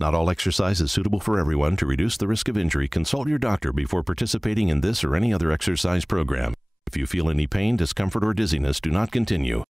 Not all exercise is suitable for everyone. To reduce the risk of injury, consult your doctor before participating in this or any other exercise program. If you feel any pain, discomfort, or dizziness, do not continue.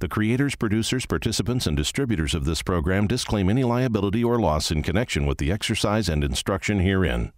The creators, producers, participants, and distributors of this program disclaim any liability or loss in connection with the exercise and instruction herein.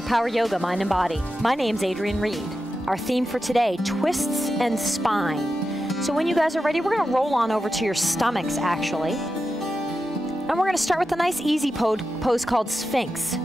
To Power Yoga Mind and Body. My name's Adrienne Reed. Our theme for today twists and spine. So, when you guys are ready, we're going to roll on over to your stomachs actually. And we're going to start with a nice easy pose called Sphinx.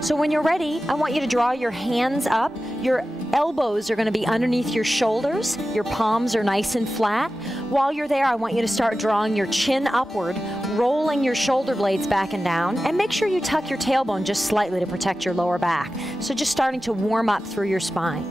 So, when you're ready, I want you to draw your hands up. Your elbows are going to be underneath your shoulders. Your palms are nice and flat. While you're there, I want you to start drawing your chin upward, rolling your shoulder blades back and down, and make sure you tuck your tailbone just slightly to protect your lower back. So just starting to warm up through your spine.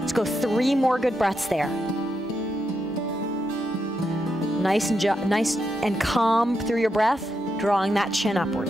Let's go three more good breaths there. Nice and nice and calm through your breath, drawing that chin upward.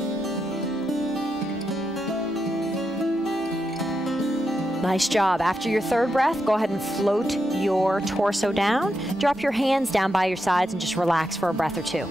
Nice job. After your third breath, go ahead and float your torso down. Drop your hands down by your sides and just relax for a breath or two.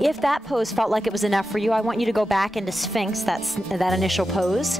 If that pose felt like it was enough for you, I want you to go back into Sphinx, that's that initial pose.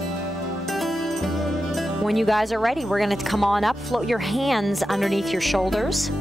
When you guys are ready, we're going to come on up, float your hands underneath your shoulders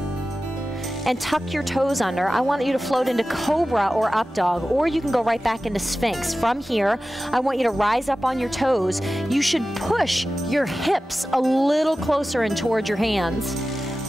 and tuck your toes under. I want you to float into Cobra or Up Dog, or you can go right back into Sphinx. From here, I want you to rise up on your toes. You should push your hips a little closer and towards your hands.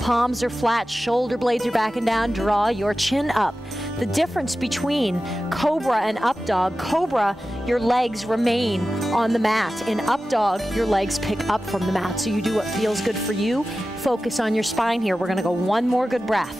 Palms are flat, shoulder blades are back and down. Draw your chin up. The difference between Cobra and Up Dog, Cobra, your legs remain on the mat. In Up Dog, your legs pick up from the mat. So you do what feels good for you. Focus on your spine here. We're going to go one more good breath.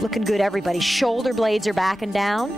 Looking good, everybody. Shoulder blades are back and down.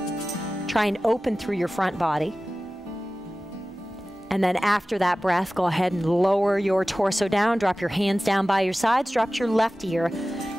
Try and open through your front body. And then after that breath, go ahead and lower your torso down. Drop your hands down by your sides. Drop your left ear.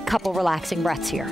Couple relaxing breaths here.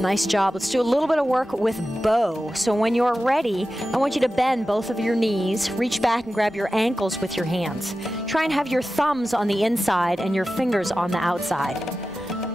Nice job. Let's do a little bit of work with bow. So when you're ready, I want you to bend both of your knees, reach back and grab your ankles with your hands. Try and have your thumbs on the inside and your fingers on the outside.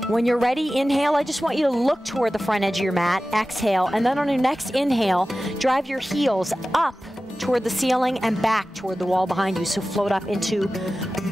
When you're ready, inhale. I just want you to look toward the front edge of your mat. Exhale. And then on your next inhale, drive your heels up toward the ceiling and back toward the wall behind you. So float up into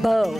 bow.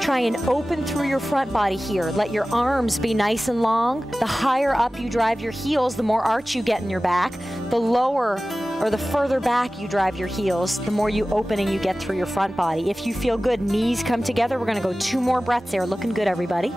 Try and open through your front body here. Let your arms be nice and long. The higher up you drive your heels, the more arch you get in your back. The lower or the further back you drive your heels, the more you open and you get through your front body. If you feel good, knees come together. We're going to go two more breaths there. Looking good, everybody.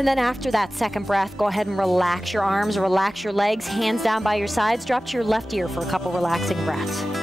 And then after that second breath, go ahead and relax your arms, relax your legs, hands down by your sides. Drop to your left ear for a couple relaxing breaths.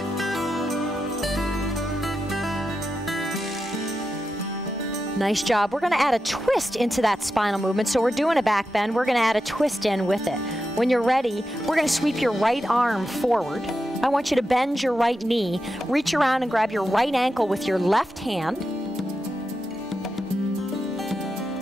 Nice job. We're going to add a twist into that spinal movement. So we're doing a back bend. We're going to add a twist in with it. When you're ready, we're going to sweep your right arm forward. I want you to bend your right knee, reach around and grab your right ankle with your left hand.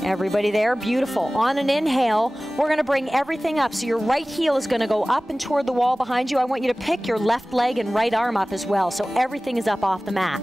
Everybody there, beautiful. On an inhale, we're going to bring everything up. So your right heel is going to go up and toward the wall behind you. I want you to pick your left leg and right arm up as well. So everything is up off the mat.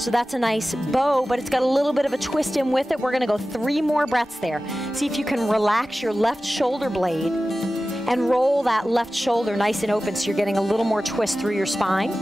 So that's a nice bow, but it's got a little bit of a twist in with it. We're gonna go three more breaths there. See if you can relax your left shoulder blade and roll that left shoulder nice and open so you're getting a little more twist through your spine.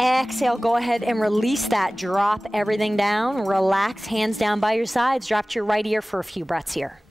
Exhale, go ahead and release that. Drop everything down. Relax, hands down by your sides. Drop to your right ear for a few breaths here.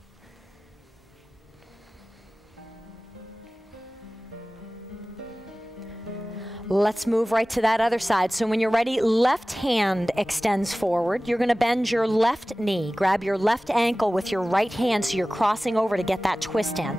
Let's move right to that other side. So when you're ready, left hand extends forward. You're gonna bend your left knee. Grab your left ankle with your right hand so you're crossing over to get that twist in.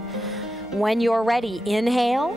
When you're ready, inhale.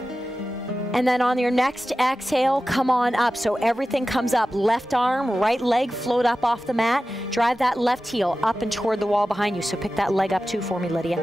And then on your next exhale, come on up. So everything comes up. Left arm, right leg, float up off the mat. Drive that left heel up and toward the wall behind you. So pick that leg up too for me, Lydia.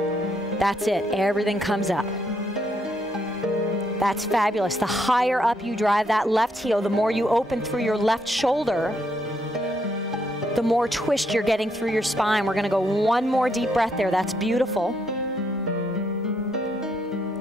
That's it. Everything comes up. That's fabulous. The higher up you drive that left heel, the more you open through your left shoulder, the more twist you're getting through your spine. We're going to go one more deep breath there. That's beautiful.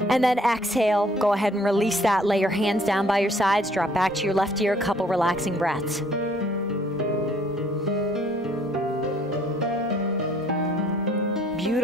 And then exhale, go ahead and release that. Lay your hands down by your sides, drop back to your left ear, a couple relaxing breaths.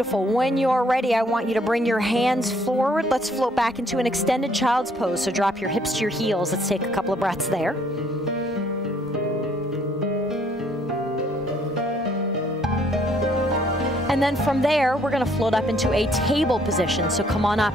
Beautiful. When you're ready, I want you to bring your hands forward. Let's float back into an extended child's pose. So drop your hips to your heels. Let's take a couple of breaths there. And then from there, we're going to float up into a table position. So come on up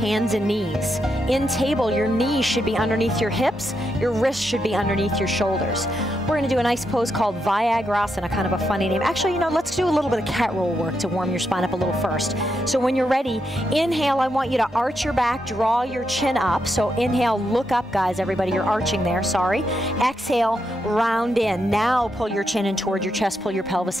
hands and knees. In table, your knees should be underneath your hips, your wrists should be underneath your shoulders. We're gonna do a nice pose called Vyagrasana, kind of a funny name. Actually, you know, let's do a little bit of cat roll work to warm your spine up a little first. So when you're ready, inhale, I want you to arch your back, draw your chin up. So inhale, look up, guys, everybody, you're arching there, sorry. Exhale, round in. Now pull your chin in toward your chest, pull your pelvis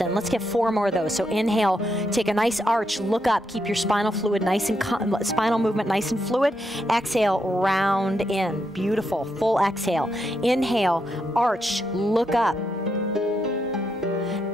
in. Let's get four more of those. So inhale, take a nice arch, look up, keep your spinal fluid nice and, spinal movement nice and fluid. Exhale, round in. Beautiful. Full exhale. Inhale, arch, look up.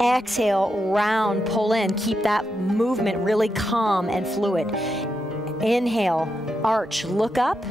Exhale, round, pull in. Keep that movement really calm and fluid. Inhale, arch, look up.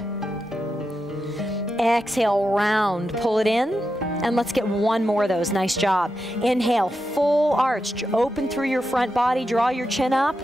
Exhale, round, pull it in. And let's get one more of those. Nice job. Inhale, full arch. Open through your front body. Draw your chin up.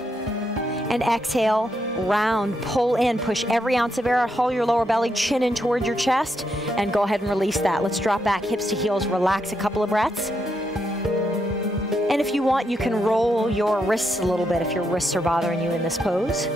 And exhale, round, pull in, push every ounce of air, hold your lower belly, chin in towards your chest, and go ahead and release that. Let's drop back, hips to heels, relax a couple of breaths. And if you want, you can roll your wrists a little bit if your wrists are bothering you in this pose.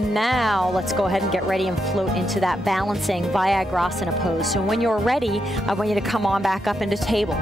Now, let's go ahead and get ready and float into that balancing Vyagrasana pose. So when you're ready, I want you to come on back up into table.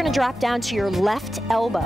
We're gonna drop down to your left elbow.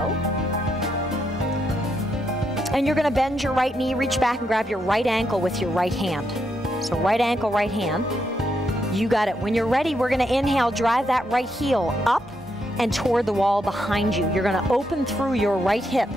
And you're gonna bend your right knee, reach back and grab your right ankle with your right hand. So right ankle, right hand. You got it. When you're ready, we're gonna inhale, drive that right heel up and toward the wall behind you. You're gonna open through your right hip.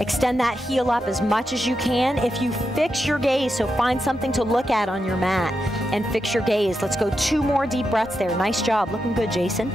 Extend that heel up as much as you can. If you fix your gaze, so find something to look at on your mat and fix your gaze. Let's go two more deep breaths there. Nice job. Looking good, Jason.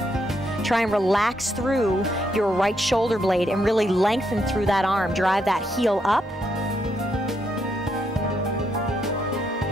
Try and relax through your right shoulder blade and really lengthen through that arm. Drive that heel up.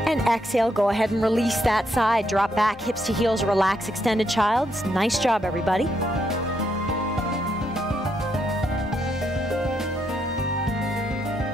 And exhale, go ahead and release that side. Drop back, hips to heels, relax, extended childs. Nice job, everybody.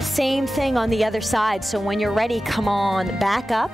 Same thing on the other side. So when you're ready, come on back up.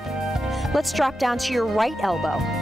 Let's drop down to your right elbow.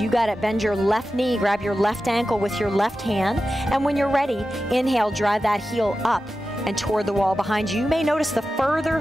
You got it. Bend your left knee, grab your left ankle with your left hand. And when you're ready, inhale, drive that heel up and toward the wall behind you. You may notice the further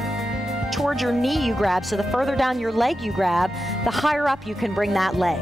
toward your knee you grab, so the further down your leg you grab, the higher up you can bring that leg.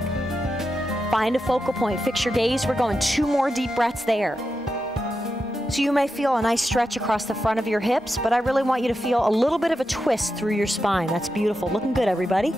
Find a focal point, fix your gaze. We're going two more deep breaths there. So you may feel a nice stretch across the front of your hips, but I really want you to feel a little bit of a twist through your spine. That's beautiful. Looking good, everybody.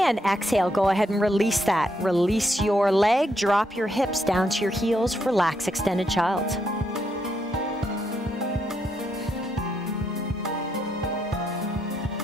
And exhale, go ahead and release that. Release your leg, drop your hips down to your heels, relax extended child.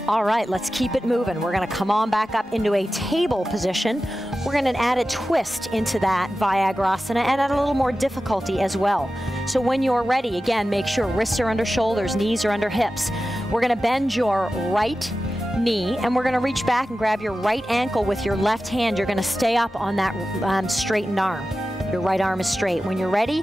All right, let's keep it moving. We're gonna come on back up into a table position. We're gonna add a twist into that Vyagrasana and add a little more difficulty as well. So when you're ready, again, make sure wrists are under shoulders, knees are under hips. We're gonna bend your right knee, and we're going to reach back and grab your right ankle with your left hand. You're going to stay up on that um, straightened arm. Your right arm is straight. When you're ready,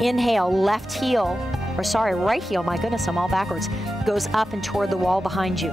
inhale, left heel, or sorry, right heel, my goodness, I'm all backwards, goes up and toward the wall behind you.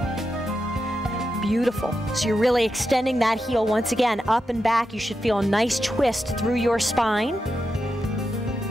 Beautiful. So you're really extending that heel once again, up and back. You should feel a nice twist through your spine.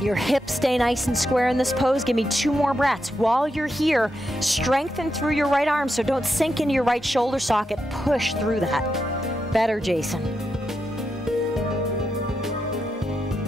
Your hips stay nice and square in this pose. Give me two more breaths. While you're here, strengthen through your right arm, so don't sink into your right shoulder socket. Push through that. Better, Jason.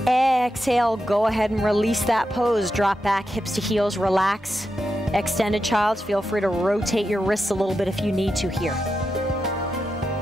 Exhale, go ahead and release that pose. Drop back, hips to heels, relax. Extended childs, feel free to rotate your wrists a little bit if you need to here.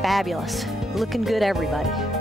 Fabulous. Looking good, everybody.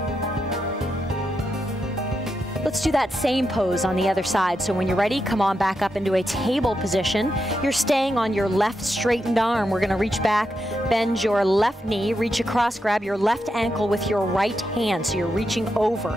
Let's do that same pose on the other side. So when you're ready, come on back up into a table position. You're staying on your left straightened arm. We're gonna reach back, bend your left knee, reach across, grab your left ankle with your right hand. So you're reaching over.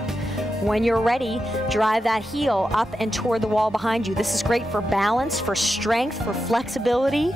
When you're ready, drive that heel up and toward the wall behind you. This is great for balance, for strength, for flexibility.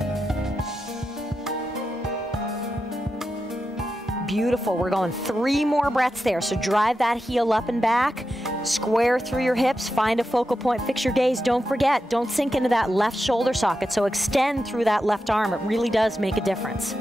Beautiful. We're going three more breaths there. So drive that heel up and back. Square through your hips. Find a focal point. Fix your gaze. Don't forget, don't sink into that left shoulder socket. So extend through that left arm. It really does make a difference.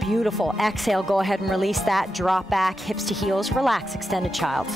Beautiful. Exhale, go ahead and release that. Drop back, hips to heels. Relax, extended child.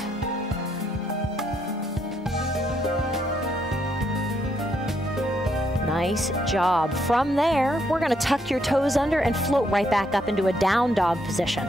Nice job. From there, we're gonna tuck your toes under and float right back up into a down dog position.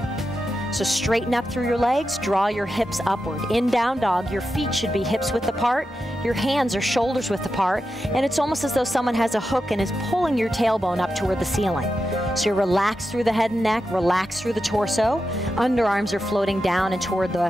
So straighten up through your legs, draw your hips upward. In down dog, your feet should be hips width apart, your hands are shoulders width apart, and it's almost as though someone has a hook and is pulling your tailbone up toward the ceiling. So you're relaxed through the head and neck, relaxed through the torso. Underarms are floating down and toward the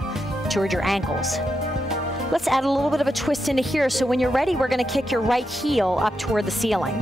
toward your ankles. Let's add a little bit of a twist into here. So when you're ready, we're gonna kick your right heel up toward the ceiling.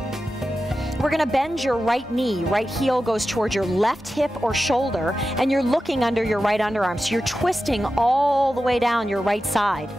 We're gonna bend your right knee. Right heel goes toward your left hip or shoulder, and you're looking under your right underarm. So you're twisting all the way down your right side.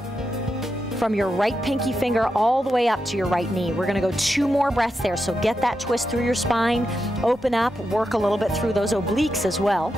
From your right pinky finger all the way up to your right knee. We're gonna go two more breaths there. So get that twist through your spine, open up, work a little bit through those obliques as well.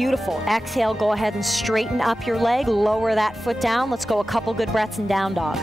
Beautiful. Exhale, go ahead and straighten up your leg, lower that foot down. Let's go a couple good breaths in down dog.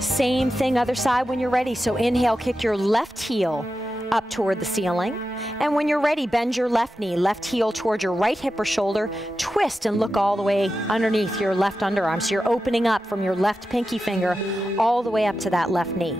Same thing, other side when you're ready. So inhale, kick your left heel up toward the ceiling. And when you're ready, bend your left knee, left heel toward your right hip or shoulder, twist and look all the way underneath your left underarm. So you're opening up from your left pinky finger all the way up to that left knee.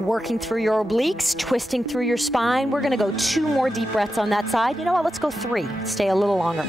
Working through your obliques, twisting through your spine. We're gonna go two more deep breaths on that side. You know what, let's go three. Stay a little longer.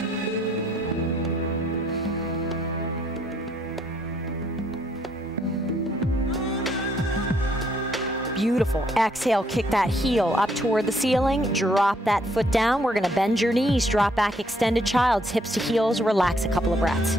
Beautiful. Exhale, kick that heel up toward the ceiling. Drop that foot down. We're gonna bend your knees, drop back extended child's, hips to heels, relax a couple of breaths.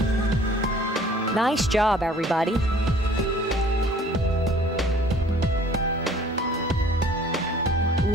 Nice job, everybody.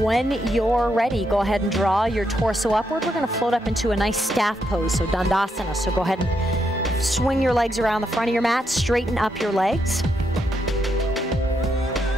When you're ready, go ahead and draw your torso upward. We're gonna float up into a nice staff pose, so Dandasana. So go ahead and swing your legs around the front of your mat, straighten up your legs.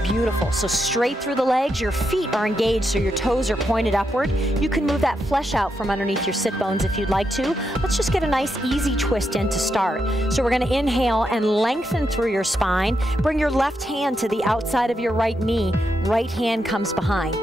Beautiful. So straight through the legs, your feet are engaged, so your toes are pointed upward. You can move that flesh out from underneath your sit bones if you'd like to. Let's just get a nice easy twist in to start. So we're gonna inhale and lengthen through your spine. Bring your left hand to the outside of your right knee. Right hand comes behind.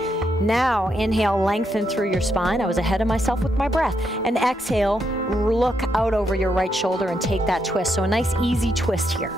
Now, inhale, lengthen through your spine. I was ahead of myself with my breath. And exhale, look out over your right shoulder and take that twist. So a nice easy twist here.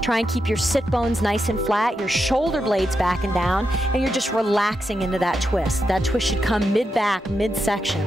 Try and keep your sit bones nice and flat, your shoulder blades back and down, and you're just relaxing into that twist. That twist should come mid-back, mid-section.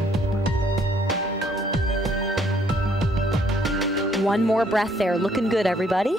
One more breath there. Looking good, everybody.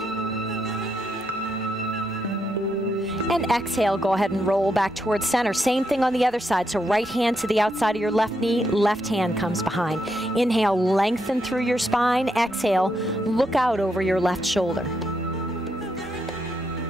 And exhale, go ahead and roll back towards center. Same thing on the other side. So right hand to the outside of your left knee, left hand comes behind. Inhale, lengthen through your spine. Exhale, look out over your left shoulder.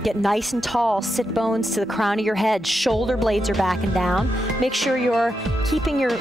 Get nice and tall, sit bones to the crown of your head. Shoulder blades are back and down. Make sure you're keeping your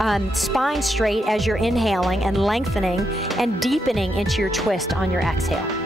um, spine straight as you're inhaling and lengthening and deepening into your twist on your exhale.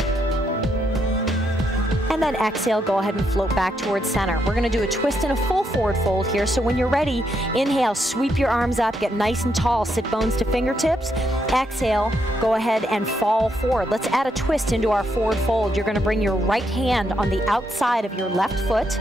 And then exhale, go ahead and float back towards center. We're gonna do a twist and a full forward fold here. So when you're ready, inhale, sweep your arms up, get nice and tall, sit bones to fingertips. Exhale, go ahead and fall forward. Let's add a twist into our forward fold. You're gonna bring your right hand on the outside of your left foot,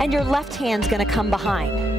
and your left hand's gonna come behind.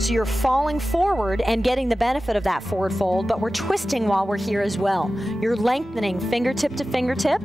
So you're falling forward and getting the benefit of that forward fold, but we're twisting while we're here as well. You're lengthening fingertip to fingertip.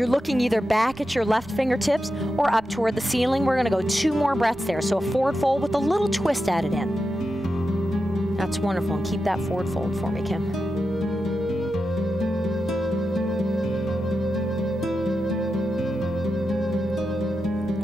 You're looking either back at your left fingertips or up toward the ceiling. We're gonna go two more breaths there. So a forward fold with a little twist added in. That's wonderful. And keep that forward fold for me, Kim.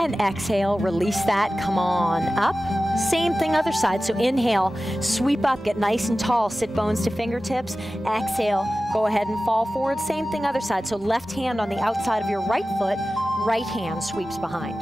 And exhale, release that, come on up. Same thing other side. So inhale, sweep up, get nice and tall, sit bones to fingertips. Exhale, go ahead and fall forward. Same thing other side. So left hand on the outside of your right foot, right hand sweeps behind.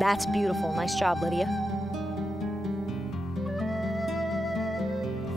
That's beautiful. Nice job, Lydia.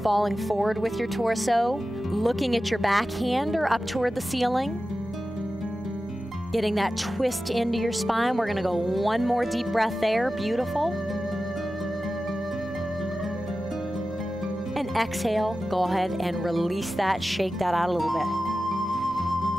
Falling forward with your torso, looking at your back hand or up toward the ceiling. Getting that twist into your spine. We're gonna go one more deep breath there. Beautiful. And exhale, go ahead and release that, shake that out a little bit.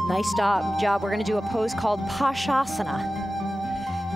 Nice job. job. We're gonna do a pose called Pashasana.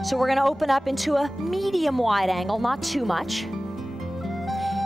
So we're gonna open up into a medium wide angle, not too much.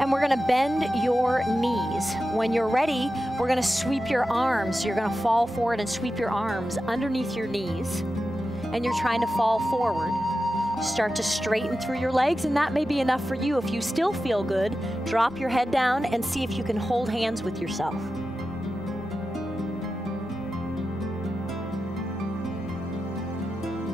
And we're gonna bend your knees. When you're ready, we're gonna sweep your arms. You're gonna fall forward and sweep your arms underneath your knees. And you're trying to fall forward. Start to straighten through your legs, and that may be enough for you. If you still feel good, drop your head down and see if you can hold hands with yourself.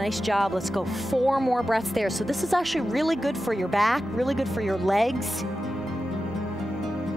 Nice job. Let's go four more breaths there. So this is actually really good for your back, really good for your legs.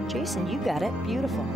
Jason, you got it. Beautiful.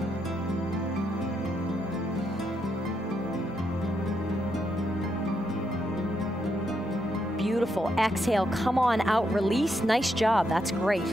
Beautiful. Exhale, come on out, release. Nice job. That's great.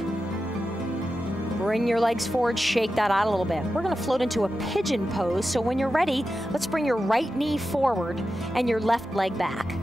Bring your legs forward, shake that out a little bit. We're gonna float into a pigeon pose. So when you're ready, let's bring your right knee forward and your left leg back.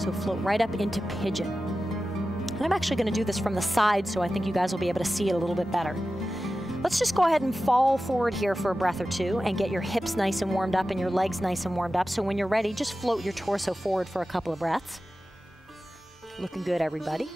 So float right up into pigeon. And I'm actually gonna do this from the side so I think you guys will be able to see it a little bit better. Let's just go ahead and fall forward here for a breath or two and get your hips nice and warmed up and your legs nice and warmed up. So when you're ready, just float your torso forward for a couple of breaths. Looking good, everybody.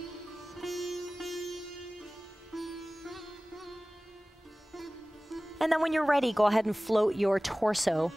And then when you're ready, go ahead and float your torso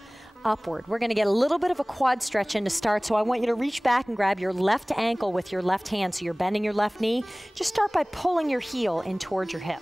upward. We're going to get a little bit of a quad stretch in to start, so I want you to reach back and grab your left ankle with your left hand. So you're bending your left knee. Just start by pulling your heel in towards your hip.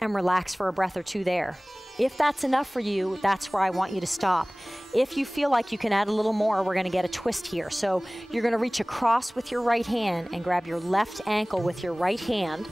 And relax for a breath or two there. If that's enough for you, that's where I want you to stop. If you feel like you can add a little more, we're gonna get a twist here. So you're gonna reach across with your right hand and grab your left ankle with your right hand.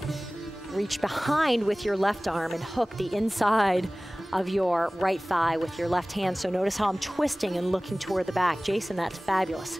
Reach behind with your left arm and hook the inside of your right thigh with your left hand. So notice how I'm twisting and looking toward the back. Jason, that's fabulous.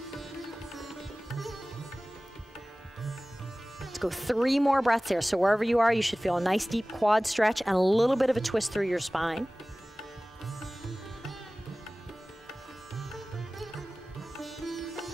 Let's go three more breaths here. So wherever you are, you should feel a nice deep quad stretch and a little bit of a twist through your spine.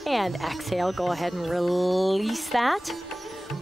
And exhale, go ahead and release that.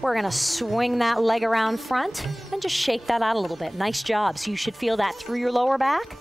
We're gonna swing that leg around front just shake that out a little bit. Nice job. So you should feel that through your lower back.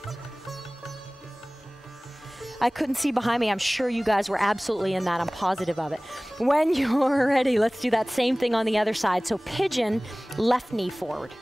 I couldn't see behind me. I'm sure you guys were absolutely in that. I'm positive of it. When you're ready, let's do that same thing on the other side. So pigeon, left knee forward.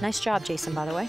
Nice job, Jason, by the way.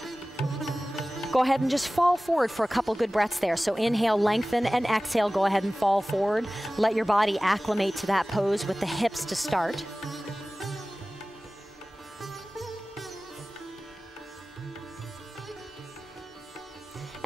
Go ahead and just fall forward for a couple good breaths there. So inhale, lengthen, and exhale, go ahead and fall forward. Let your body acclimate to that pose with the hips to start.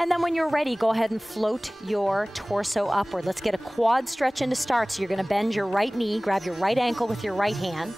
And then when you're ready, go ahead and float your torso upward. Let's get a quad stretch into start. So you're gonna bend your right knee, grab your right ankle with your right hand.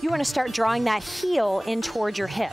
You wanna start drawing that heel in towards your hip.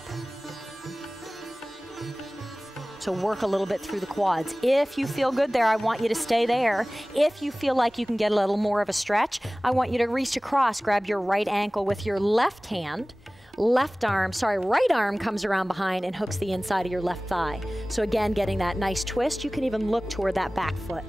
So work a little bit through the quads. If you feel good there, I want you to stay there. If you feel like you can get a little more of a stretch, I want you to reach across, grab your right ankle with your left hand, left arm, sorry, right arm comes around behind and hooks the inside of your left thigh. So again, getting that nice twist. You can even look toward that back foot.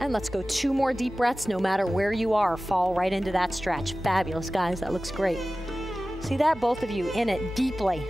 And let's go two more deep breaths, no matter where you are. Fall right into that stretch. Fabulous, guys. That looks great. See that? Both of you in it deeply.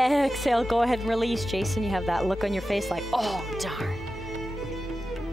Exhale, go ahead and release. Jason, you have that look on your face like, oh, darn.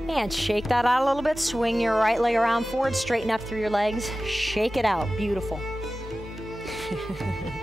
And shake that out a little bit. Swing your right leg around forward, straighten up through your legs. Shake it out. Beautiful.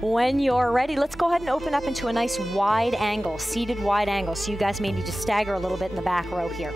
When you're ready, let's go ahead and open up into a nice wide angle, seated wide angle. So you guys may need to stagger a little bit in the back row here.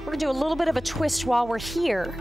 We're gonna do a little bit of a twist while we're here.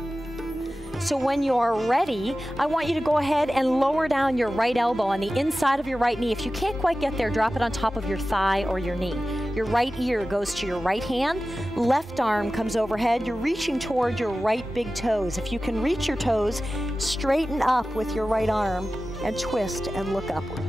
So when you're ready, I want you to go ahead and lower down your right elbow on the inside of your right knee. If you can't quite get there, drop it on top of your thigh or your knee. Your right ear goes to your right hand, left arm comes overhead. You're reaching toward your right big toes. If you can reach your toes, straighten up with your right arm and twist and look upward.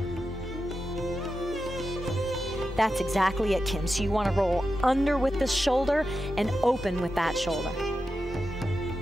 That's exactly it, Kim. So you want to roll under with this shoulder and open with that shoulder.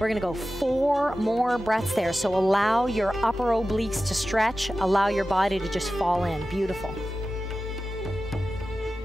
We're to go four more breaths there. So allow your upper obliques to stretch, allow your body to just fall in. Beautiful.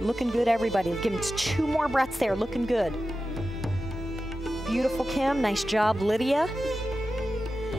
Looking good, everybody. Give me two more breaths there. Looking good. Beautiful, Kim. Nice job, Lydia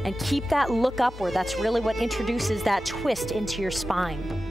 and keep that look upward. That's really what introduces that twist into your spine.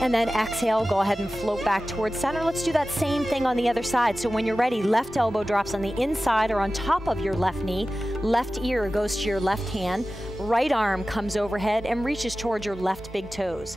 And then exhale, go ahead and float back towards center. Let's do that same thing on the other side. So when you're ready, left elbow drops on the inside or on top of your left knee. Left ear goes to your left hand. Right arm comes overhead and reaches towards your left big toes.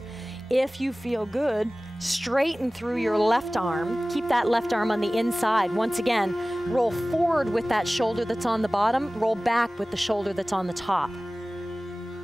If you feel good, straighten through your left arm. Keep that left arm on the inside. Once again, roll forward with that shoulder that's on the bottom, roll back with the shoulder that's on the top.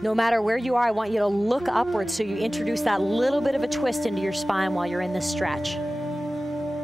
No matter where you are, I want you to look upward so you introduce that little bit of a twist into your spine while you're in this stretch.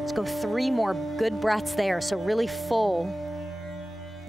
Let's go three more good breaths there. So, really full,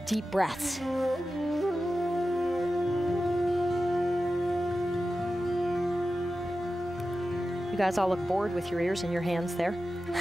deep breaths. You guys all look bored with your ears and your hands there.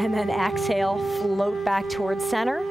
and then exhale, float back towards center.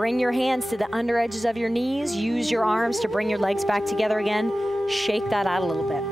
Bring your hands to the under edges of your knees. Use your arms to bring your legs back together again. Shake that out a little bit.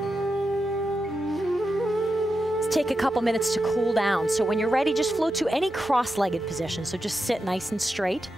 Let's take a couple minutes to cool down. So when you're ready, just float to any cross-legged position. So just sit nice and straight.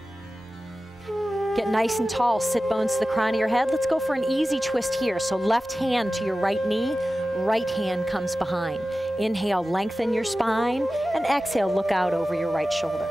Get nice and tall, sit bones to the crown of your head. Let's go for an easy twist here. So left hand to your right knee, right hand comes behind. Inhale, lengthen your spine, and exhale, look out over your right shoulder.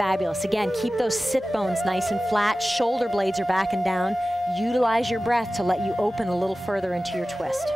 Fabulous. Again, keep those sit bones nice and flat. Shoulder blades are back and down. Utilize your breath to let you open a little further into your twist.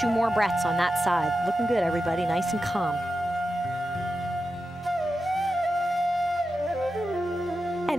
Two more breaths on that side. Looking good, everybody. Nice and calm.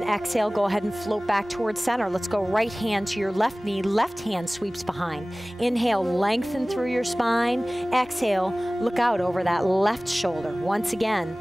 Exhale, go ahead and float back towards center. Let's go right hand to your left knee, left hand sweeps behind. Inhale, lengthen through your spine. Exhale, look out over that left shoulder. Once again,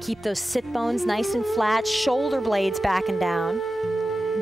keep those sit bones nice and flat, shoulder blades back and down.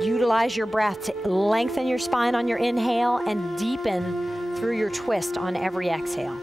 Utilize your breath to lengthen your spine on your inhale and deepen through your twist on every exhale.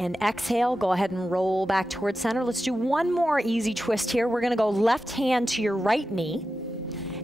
And exhale. Go ahead and roll back towards center. Let's do one more easy twist here. We're going to go left hand to your right knee.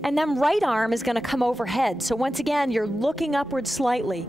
And then right arm is going to come overhead. So once again, you're looking upward slightly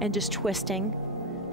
and just twisting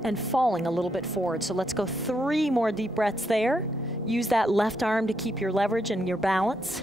and falling a little bit forward. So let's go three more deep breaths there. Use that left arm to keep your leverage and your balance.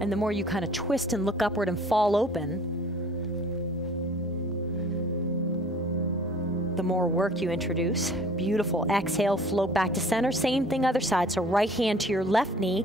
And the more you kind of twist and look upward and fall open, the more work you introduce. Beautiful. Exhale, float back to center. Same thing, other side. So right hand to your left knee,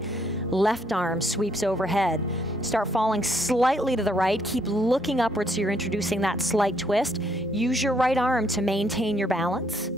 left arm sweeps overhead. Start falling slightly to the right. Keep looking upwards so you're introducing that slight twist. Use your right arm to maintain your balance.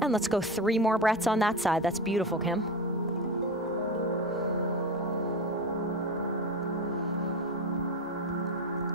And let's go three more breaths on that side. That's beautiful, Kim.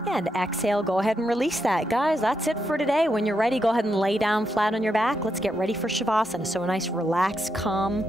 And exhale, go ahead and release that. Guys, that's it for today. When you're ready, go ahead and lay down flat on your back. Let's get ready for Shavasana. So a nice relaxed, calm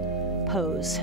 pose.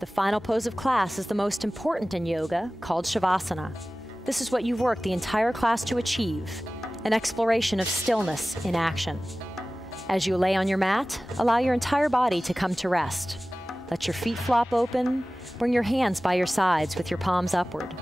The final pose of class is the most important in yoga, called Shavasana. This is what you've worked the entire class to achieve an exploration of stillness in action. As you lay on your mat, allow your entire body to come to rest. Let your feet flop open. Bring your hands by your sides with your palms upward.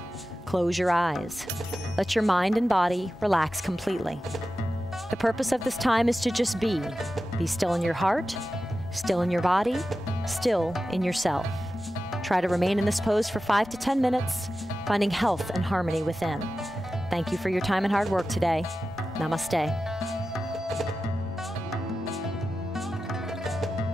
Close your eyes. Let your mind and body relax completely. The purpose of this time is to just be. Be still in your heart, still in your body, still in yourself. Try to remain in this pose for five to 10 minutes, finding health and harmony within. Thank you for your time and hard work today. Namaste.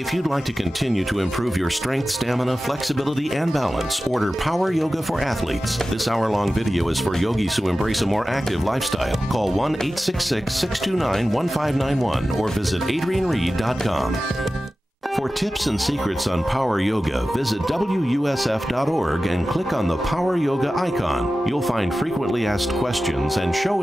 If you'd like to continue to improve your strength, stamina, flexibility, and balance, order Power Yoga for Athletes. This hour long video is for yogis who embrace a more active lifestyle. Call 1 866 629 1591 or visit adriennereed.com. For tips and secrets on Power Yoga, visit WUSF.org and click on the Power Yoga icon. You'll find frequently asked questions and show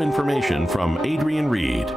information from Adrienne Reed.